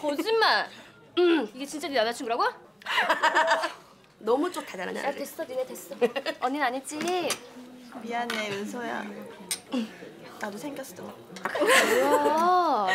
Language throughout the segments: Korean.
거짓말. 음, 이게 진짜 네 남자친구라고? 너무 좋다잖아 야 됐어, 니네 됐어. 언니는 아니지. 미안해 은서야. 나도 생겼어. 우와.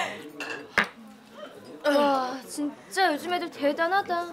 와, 진짜 요즘 애들 대단하다.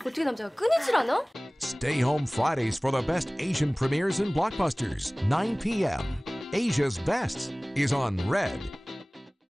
어떻게 남자가 끊이질 않아? Stay home Fridays for the best Asian premieres and blockbusters, 9 p.m. Asia's Best is on Red.